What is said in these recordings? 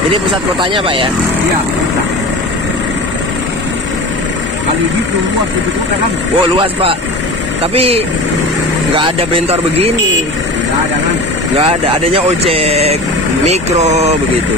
Jadi pusat kotanya Pak ya? Iya. bisa. Kalau gitu luas itu juga kan Wow luas Pak. Tapi nggak ada bentor begini. tidak ada kan. Nggak ada. Adanya ojek, mikro begitu.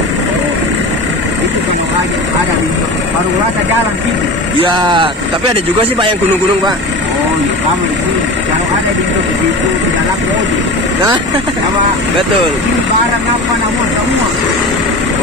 Itu sama aja ada di baru rasa jalan sini. Ya, tapi ada juga sih Pak yang gunung-gunung Pak. Oh, iya kamu di sini. Kalau ada di situ di situ di dalam mobil. Nah, Sama betul. ini barang apa namun semua.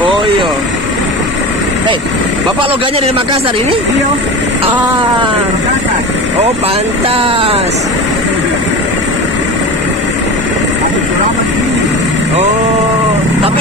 Oh iya. Hei, Bapak logannya dari Makassar ini? Iya. Ah, Makassar. oh pantas. Aku. Oh, tapi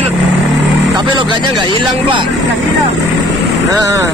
tapi logannya nggak hilang Pak. Nah.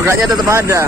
Logannya tetap ada.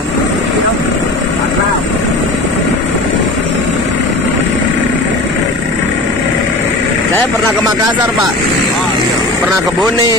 Saya pernah ke Makassar Pak. Oh iya. Pernah ke Bone,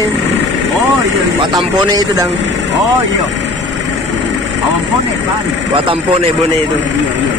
Oh iya. iya. Watampone itu dang. Oh iya. Konek kan. Watampone Bone itu. Iya iya. iya.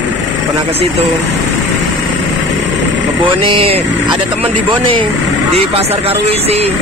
Pernah ke situ. Ke Bone, ada temen di Bone di Pasar Karuisi.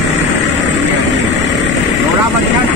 Surabaya di sana.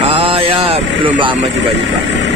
Ah belum lama juga Pak.